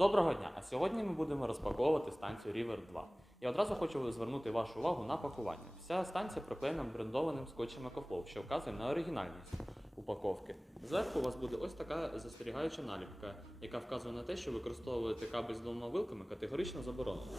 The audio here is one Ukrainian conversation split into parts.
Доброго дня! А сьогодні ми будемо розпаковувати станцію River 2. Я одразу хочу звернути вашу увагу на пакування. Вся станція приклеєна брендованим скотчем EcoFlow, що вказує на оригінальність упаковки. Зверху у вас буде ось така застерігаюча наліпка, яка вказує на те, що використовувати кабель з двома вилками категорично заборонено.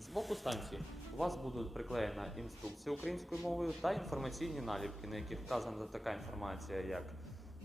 З боку станції у вас буде приклеєна інструкція українською мовою та інформаційні наліпки, на яких вказана така інформація, як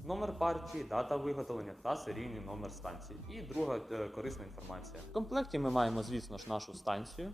номер партії, дата виготовлення та серійний номер станції. І друга е, корисна інформація. В комплекті ми маємо, звісно ж, нашу станцію,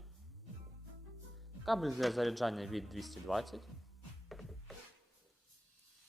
кабель для заряджання від 220,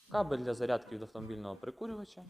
кабель для зарядки від автомобільного прикурювача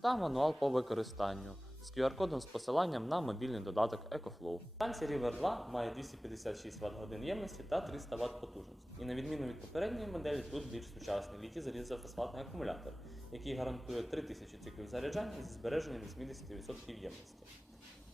та мануал по використанню з QR-кодом з посиланням на мобільний додаток EcoFlow. Станція River 2 має 256 Вт годин ємності та 300 Вт потужності. І на відміну від попередньої моделі, тут більш сучасний літій залізофосфатний акумулятор, який гарантує 3000 циклів заряджання зі збереженням 80% ємності.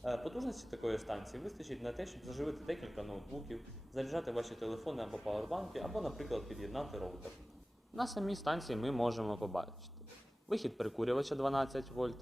Е, Потужності такої станції вистачить на те, щоб заживити декілька ноутбуків, заряджати ваші телефони або павербанки, або, наприклад, під'єднати роутер. На самій станції ми можемо побачити вихід прикурювача 12 вольт,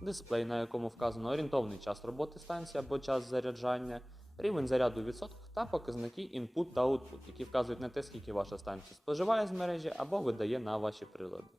дисплей, на якому вказано орієнтовний час роботи станції або час заряджання, рівень заряду у відсотках та показники input та output, які вказують на те, скільки ваша станція споживає з мережі або видає на ваші прилади.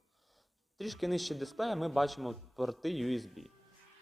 Трішки нижче дисплея ми бачимо порти USB,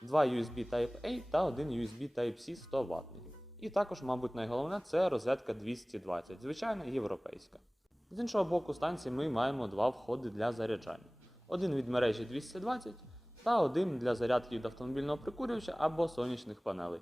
два USB Type-A та один USB Type-C 100 Вт. І також, мабуть, найголовне це розетка 220, звичайна європейська. З іншого боку станції ми маємо два входи для заряджання: один від мережі 220 та один для зарядки від автомобільного прикурювача або сонячних панелей.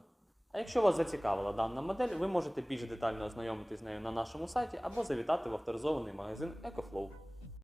А якщо вас зацікавила дана модель, ви можете більш детально ознайомитись з нею на нашому сайті або завітати в авторизований магазин EcoFlow.